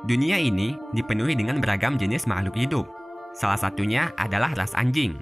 Dunia ini dipenuhi dengan beragam jenis makhluk hidup. Salah satunya adalah ras anjing.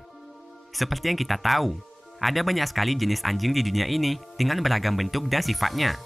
Seperti yang kita tahu, ada banyak sekali jenis anjing di dunia ini dengan beragam bentuk dan sifatnya.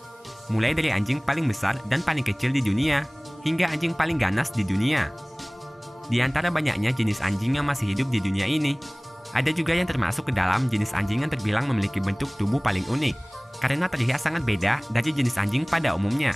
Mulai dari anjing paling besar dan paling kecil di dunia, hingga anjing paling ganas di dunia. Di antara banyaknya jenis anjing yang masih hidup di dunia ini, ada juga yang termasuk ke dalam jenis anjing yang terbilang memiliki bentuk tubuh paling unik, karena terlihat sangat beda dari jenis anjing pada umumnya.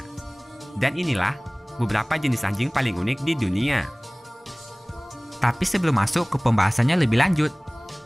Dan inilah beberapa jenis anjing paling unik di dunia. Tapi sebelum masuk ke pembahasannya lebih lanjut,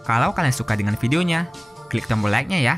kalau kalian suka dengan videonya, klik tombol like-nya ya.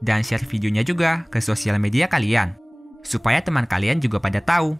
Dan share videonya juga ke sosial media kalian, supaya teman kalian juga pada tahu.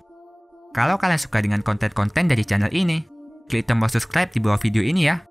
Kalau kalian suka dengan konten-konten dari channel ini, klik tombol subscribe di bawah video ini ya,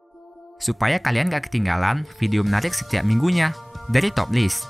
supaya kalian gak ketinggalan video menarik setiap minggunya dari top list.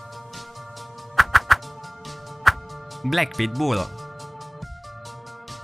Black Pitbull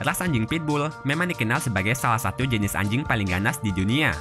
Ras anjing Pitbull memang dikenal sebagai salah satu jenis anjing paling ganas di dunia.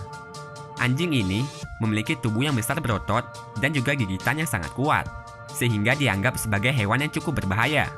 Anjing ini memiliki tubuh yang besar berotot dan juga gigitan yang sangat kuat, sehingga dianggap sebagai hewan yang cukup berbahaya.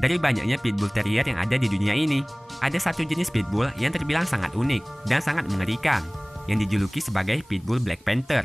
Dari banyaknya Pitbull Terrier yang ada di dunia ini, ada satu jenis Pitbull yang terbilang sangat unik dan sangat mengerikan, yang dijuluki sebagai Pitbull Black Panther.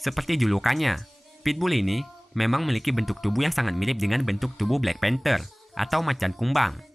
Seperti julukannya, Pitbull ini memang memiliki bentuk tubuh yang sangat mirip dengan bentuk tubuh Black Panther atau macan kumbang.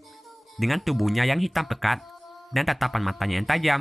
Dengan tubuhnya yang hitam pekat dan tatapan matanya yang tajam,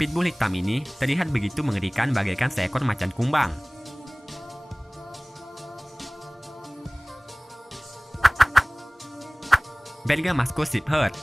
pitbull hitam ini terlihat begitu mengerikan bagaikan seekor macan kumbang. Bergamasco Shepherd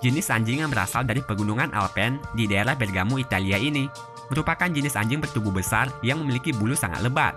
Jenis anjing yang berasal dari pegunungan Alpen di daerah Bergamo, Italia ini merupakan jenis anjing bertubuh besar yang memiliki bulu sangat lebat.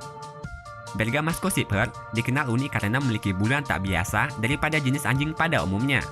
Bergamasco Shepherd dikenal unik karena memiliki bulu yang tak biasa daripada jenis anjing pada umumnya.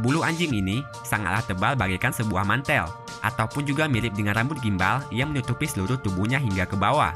Bulu anjing ini sangatlah tebal bagaikan sebuah mantel, ataupun juga mirip dengan rambut gimbal yang menutupi seluruh tubuhnya hingga ke bawah.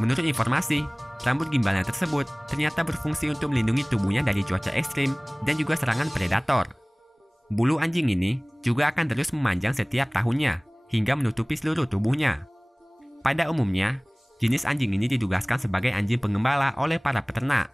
Menurut informasi, rambut gimbalnya tersebut ternyata berfungsi untuk melindungi tubuhnya dari cuaca ekstrim dan juga serangan predator. Bulu anjing ini juga akan terus memanjang setiap tahunnya, hingga menutupi seluruh tubuhnya. Pada umumnya, jenis anjing ini ditugaskan sebagai anjing pengembala oleh para peternak.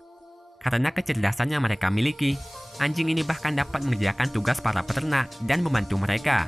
Karena kecerdasan yang mereka miliki, anjing ini bahkan dapat mengerjakan tugas para peternak dan membantu mereka.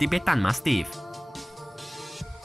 Tibetan Mastiff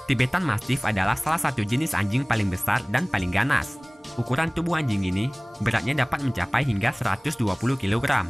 Tibetan Mastiff adalah salah satu jenis anjing paling besar dan paling ganas. Ukuran tubuh anjing ini beratnya dapat mencapai hingga 120 kg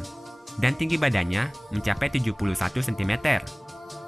dan tinggi badannya mencapai 71 cm.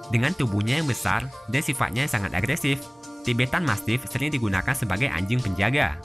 Dengan tubuhnya yang besar dan sifatnya yang sangat agresif, Tibetan Mastiff sering digunakan sebagai anjing penjaga.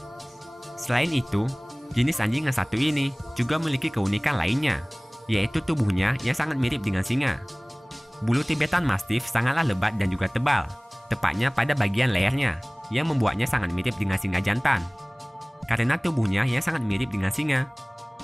Selain itu, jenis anjing yang satu ini juga memiliki keunikan lainnya, yaitu tubuhnya yang sangat mirip dengan singa. Bulu Tibetan Mastiff sangatlah lebat dan juga tebal, tepatnya pada bagian lehernya, yang membuatnya sangat mirip dengan singa jantan. Karena tubuhnya yang sangat mirip dengan singa,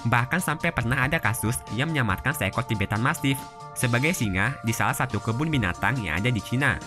bahkan sampai pernah ada kasus yang menyamarkan seekor Tibetan Mastiff sebagai singa di salah satu kebun binatang yang ada di Cina.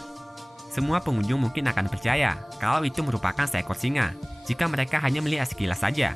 Semua pengunjung mungkin akan percaya kalau itu merupakan seekor singa jika mereka hanya melihat sekilas saja.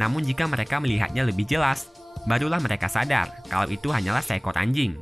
Namun jika mereka melihatnya lebih jelas, barulah mereka sadar kalau itu hanyalah seekor anjing.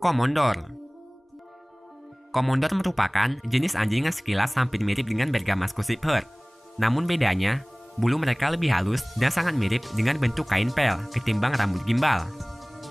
Komondor Komondor merupakan jenis anjing yang sekilas hampir mirip dengan Bergamasco Shepherd. Namun bedanya, bulu mereka lebih halus dan sangat mirip dengan bentuk kain pel ketimbang rambut gimbal.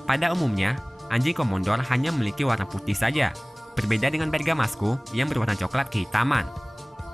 Pada umumnya, anjing komondor hanya memiliki warna putih saja, berbeda dengan Bergamasco yang berwarna coklat kehitaman.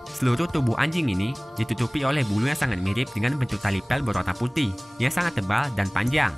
Seluruh tubuh anjing ini ditutupi oleh bulu yang sangat mirip dengan bentuk tali pel berwarna putih yang sangat tebal dan panjang.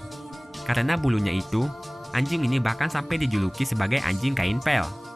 Karena bulunya itu, anjing ini bahkan sampai dijuluki sebagai anjing kain pel.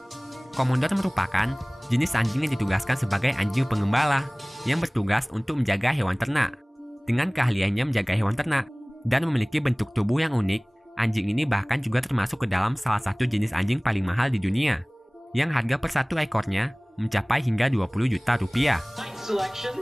Komondor merupakan jenis anjing yang ditugaskan sebagai anjing pengembala yang bertugas untuk menjaga hewan ternak. Dengan keahliannya menjaga hewan ternak dan memiliki bentuk tubuh yang unik, anjing ini bahkan juga termasuk ke dalam salah satu jenis anjing paling mahal di dunia, yang harga per satu ekornya mencapai hingga 20 juta rupiah. selection,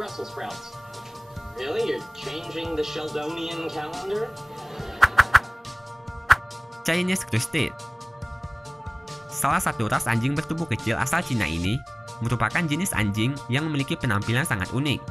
Brussels sprouts. Really? You're changing the Sheldonian calendar? Chinese Twisted Salah satu ras anjing bertubuh kecil asal Cina ini merupakan jenis anjing yang memiliki penampilan sangat unik.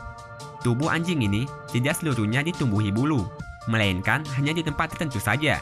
Tubuh anjing ini tidak seluruhnya ditumbuhi bulu, melainkan hanya di tempat tertentu saja.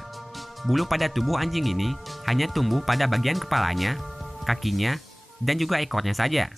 bulu pada tubuh anjing ini hanya tumbuh pada bagian kepalanya, kakinya, dan juga ekornya saja.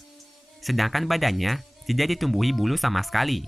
Sedangkan badannya tidak ditumbuhi bulu sama sekali.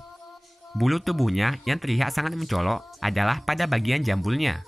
Bulu tubuhnya yang terlihat sangat mencolok adalah pada bagian jambulnya.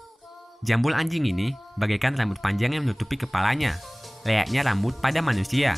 Jambul anjing ini bagaikan rambut panjang yang menutupi kepalanya, layaknya rambut pada manusia.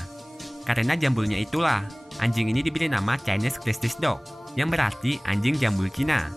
Karena jambulnya itulah, anjing ini diberi nama Chinese Crested Dog, yang berarti anjing jambul Cina.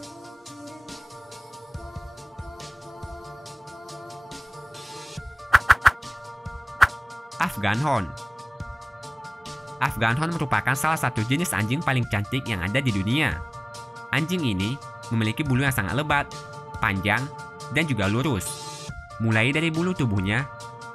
Afghan Hound Afghan Hound merupakan salah satu jenis anjing paling cantik yang ada di dunia. Anjing ini memiliki bulu yang sangat lebat, panjang, dan juga lurus. Mulai dari bulu tubuhnya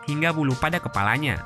hingga bulu pada kepalanya.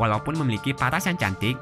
Walaupun memiliki paras yang cantik,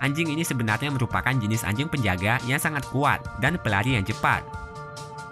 anjing ini sebenarnya merupakan jenis anjing penjaga yang sangat kuat dan pelari yang cepat.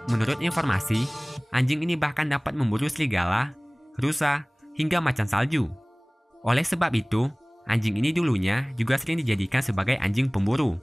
Menurut informasi, anjing ini bahkan dapat memburu serigala, rusa, hingga macan salju. Oleh sebab itu, anjing ini dulunya juga sering dijadikan sebagai anjing pemburu.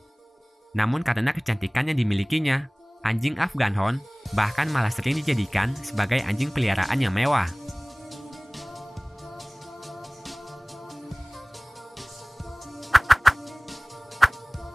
Namun karena kecantikan yang dimilikinya, anjing Afghan Hound bahkan malah sering dijadikan sebagai anjing peliharaan yang mewah.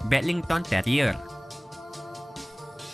Bedlington Terrier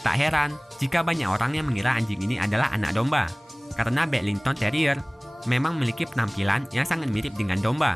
Tak heran jika banyak orang yang mengira anjing ini adalah anak domba, karena Bedlington Terrier memang memiliki penampilan yang sangat mirip dengan domba,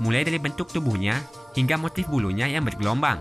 mulai dari bentuk tubuhnya hingga motif bulunya yang bergelombang.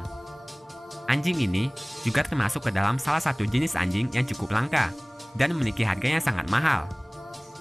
Anjing ini juga termasuk ke dalam salah satu jenis anjing yang cukup langka dan memiliki harga yang sangat mahal.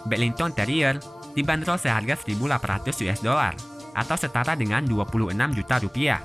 Bedlington Terrier dibanderol seharga 1.800 US dollar atau setara dengan 26 juta rupiah.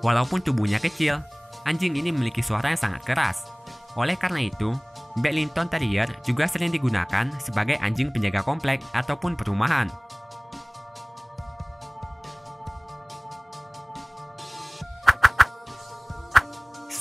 Walaupun tubuhnya kecil, anjing ini memiliki suara yang sangat keras. Oleh karena itu, Bedlington Terrier juga sering digunakan sebagai anjing penjaga komplek ataupun perumahan.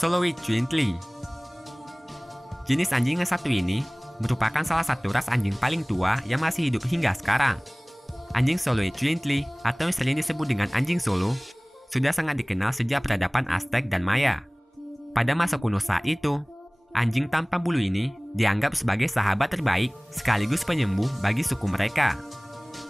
Solowit Gently Jenis anjing yang satu ini merupakan salah satu ras anjing paling tua yang masih hidup hingga sekarang. Anjing Solowit Gently atau yang sering disebut dengan anjing Solo sudah sangat dikenal sejak peradaban Aztec dan Maya. Pada masa kuno saat itu, anjing tanpa bulu ini dianggap sebagai sahabat terbaik sekaligus penyembuh bagi suku mereka.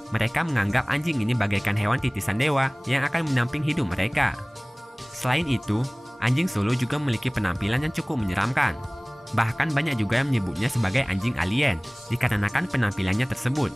Mereka menganggap anjing ini bagaikan hewan titisan dewa yang akan menamping hidup mereka. Selain itu, anjing solo juga memiliki penampilan yang cukup menyeramkan. Bahkan banyak juga yang menyebutnya sebagai anjing alien, dikarenakan penampilannya tersebut.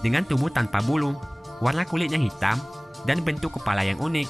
Dengan tubuh tanpa bulu, warna kulitnya hitam, dan bentuk kepala yang unik,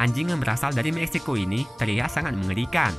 anjing yang berasal dari Meksiko ini terlihat sangat mengerikan.